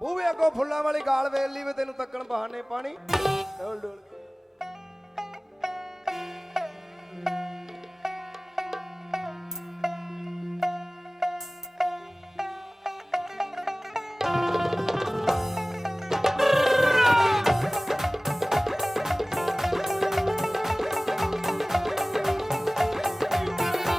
ਬੂਵੇ ਅੱਗੋਂ ਫੁੱਲਾਂ ਵਾਲੀ ਗਾਲ ਵੇਲ ਲਈ ਵੇ ਤੈਨੂੰ ਤੱਕਣ ਬਹਾਨੇ ਪਾਣੀ। ਡੋਲ ਡੋਲ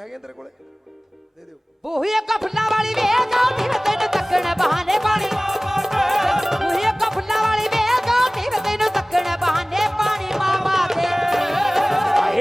ਪਰਚੀਆਂ ਹੈਗੀਆਂ ਤੇਰੇ ਕੋਲੇ? ਦੇ ਦਿਓ। ਬੂਹੇ ਕਫਲਾ ਵਾਲੀ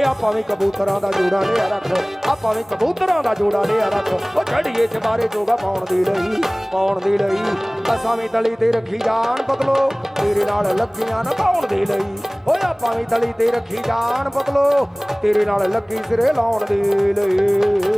ਆਏ ਆਪਾਂ ਵੀ ਕਬੂਤਰਾਂ ਦਾ ਜੋੜਾ ਲਿਆ ਰੱਖ। ਆਪਾਂ ਵੀ ਕਬੂਤਰਾਂ ਦਾ ਜੋੜਾ ਲਿਆ ਰੱਖ। ਉਹ ਛੜੀਏ ਚਬਾਰੇ ਜੋਗਾ ਪਾਉਣ ਦੀ ਲਈ ਪਾਉਣ ਦੀ ਲਈ ਅਸਾਂ ਵੀ ਤਲੀ ਤੇ ਰੱਖੀ ਜਾਣ ਬਦਲੋ, ਤੇਰੇ ਨਾਲ ਲੱਗੀਆਂ ਨਾ ਪਾਉਣ ਦੀ ਲਈ ਓਏ ਆਪਾਂ ਵੀ ਤਲੀ ਤੇ ਰੱਖੀ ਜਾਣ ਬਦਲੋ, ਤੇਰੇ ਨਾਲ ਲੱਗੀ ਸਿਰੇ ਲਾਉਣ ਦੀ ਲਈ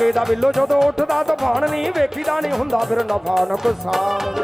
ਓਏ ਦਾ ਬਿੱਲੋ ਜਦੋਂ ਉੱਠਦਾ ਤੂਫਾਨ ਨਹੀਂ ਵੇਖੀਦਾ ਨਹੀਂ ਹੁੰਦਾ ਫਿਰ ਨਫਾ ਨੁਕਸਾਨ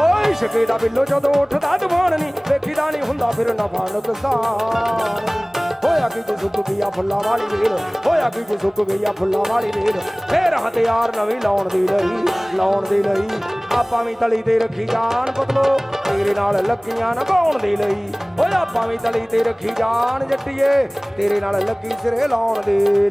ਓਏ ਸ਼ਕੇ ਦਾ ਬਿੱਲੋ ਜਦੋਂ ਉੱਠਦਾ ਤੂਫਾਨ ਨਹੀਂ ਵੇਖੀਦਾ ਨਹੀਂ ਹੁੰਦਾ ਫਿਰ ਨਫਾ ਨੁਕਸਾਨ ਹੋਇਆ ਕਿ ਜੇ ਸੁੱਕ ਗਈ ਫੁੱਲਾਂ ਵਾਲੀ ਵੇਲ ਹੋਇਆ ਕਿ ਜੇ ਸੁੱਕ ਗਈ ਫੁੱਲਾਂ ਵਾਲੀ ਵੇਲ ਫੇਰ ਹੱਥ ਯਾਰ ਨਵੀਂ ਲਾਉਣ ਦੀ ਲਈ, ਲਾਉਣ ਦੀ ਲਈ। ਆਪਾਂ ਵੀ ਤਲੀ ਤੇ ਰੱਖੀ ਜਾਣ ਬਦਲੋ ਤੇਰੇ ਨਾਲ ਲੱਗੀਆਂ ਨਭਾਉਣ ਦੇ ਲਈ। ਓਏ ਆਪਾਂ ਵੀ ਤਲੀ ਤੇ ਰੱਖੀ ਜਾਣ ਜੱਟੀਏ, ਤੇਰੇ ਨਾਲ ਲੱਗੀ ਸਿਰੇ ਲਾਉਣ ਦੇ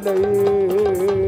ਲਈ।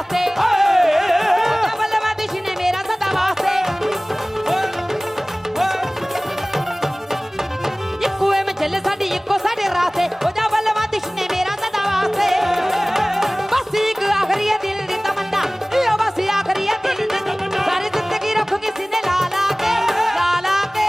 ਸਾਡੇ ਰਾਸਤੇ ਬੱਲਵਾ ਦਿਸ਼ ਨੇ ਮੇਰਾ ਸਦਾ ਵਾਸਤੇ। ਇੱਕੋ ਐਮ ਚੱਲ ਸਾਡੀ ਇੱਕੋ ਸਾਡੇ ਰਾਸਤੇ। ਹੋ ਜਾ ਬੱਲਵਾ ਦਿਸ਼ ਨੇ ਮੇਰਾ ਸਦਾ ਵਾਸਤੇ। ਬਸ ਇੱਕ ਆਖਰੀ ਹੈ ਦਿਲ ਦੀ ਤਮੰਨਾ। ਇਹ ਬਸ ਆਖਰੀ ਹੈ ਦਿਲ ਦੀ ਤਮੰਨਾ। ਸਾਰੀ ਜ਼ਿੰਦਗੀ ਰੱਖੂਗੀ ਸੀਨੇ ਲਾ ਲਾ ਕੇ ਲਾ ਲਾ ਕੇ।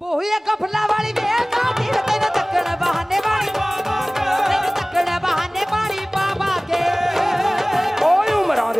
ਬੋਹੀ ਇੱਕ ਫੁੱਲਾਂ ਵਾਲੀ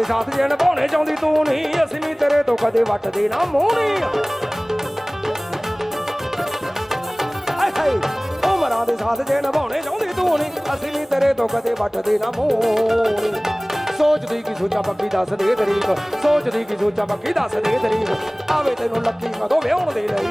ਸਾਥ ਜੇ ਨਿਭਾਉਣੇ ਚਾਹੁੰਦੀ ਤੂੰ ਨਹੀਂ, ਅਸੀਂ ਵੀ ਤੇਰੇ ਤੋਂ ਕਦੇ ਵੱਟਦੇ ਨਾ, ਮੂੰਹ ਨਹੀਂ। ਹਾਏ, ਉਮਰਾਂ ਦੇ ਸਾਥ ਜੇ ਨਿਭਾਉਣੇ ਚਾਹੁੰਦੀ ਤੂੰ ਨਹੀਂ, ਅਸੀਂ ਵੀ ਤੇਰੇ ਤੋਂ ਕਦੇ ਵੱਟਦੇ ਨਾ, ਮੂੰਹ ਸੋਚਦੀ ਕੀ ਸੋਚਾਂ ਬੱਕੀ ਦੱਸ ਦੇ ਤਰੀਕ। ਸੋਚਦੀ ਕੀ ਸੋਚਾਂ ਬੱਕੀ ਦੱਸ ਦੇ ਤਰੀਕ। ਆਵੇ ਤੈਨੂੰ ਲੱਕੀ ਕਦੋਂ ਵਿਆਹਣ ਦੇ ਲਈ,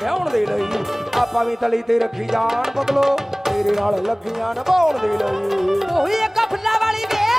ਵਿਆਹਣ ਦੇ ਲਈ। ਆਪਾਂ ਵੀ ਤਲੀ ਤੇ ਰੱਖੀ ਜਾਣ, ਬਦਲੋ, ਤੇਰੇ ਨਾਲ ਲੱਗੀਆਂ, ਨਿਭਾਉਣ ਦੇ ਲਈ। ਉਹੀ ਇੱਕ ਫੁੱਲਾਂ ਵਾਲੀ ਵੇਖ।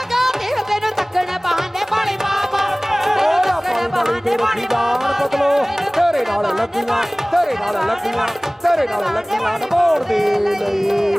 ਲੱਖੀਆਂ ਤੇਰੇ ਨਾਲ ਲੱਖੀਆਂ ਤੇਰੇ ਨਾਲ ਲੱਖੀਆਂ ਬੋਲਦੀ ਲਈ